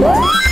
Woo!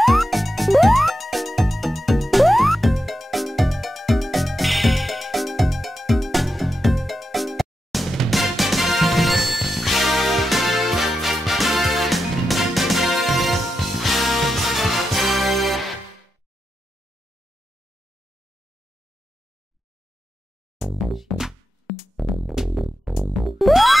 What?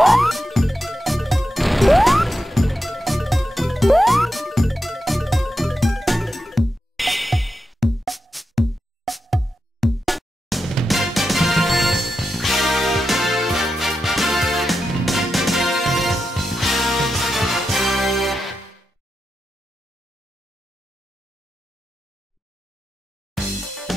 What?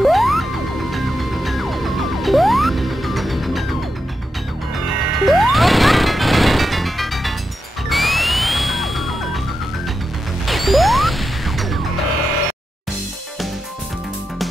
Woo!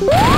Woo!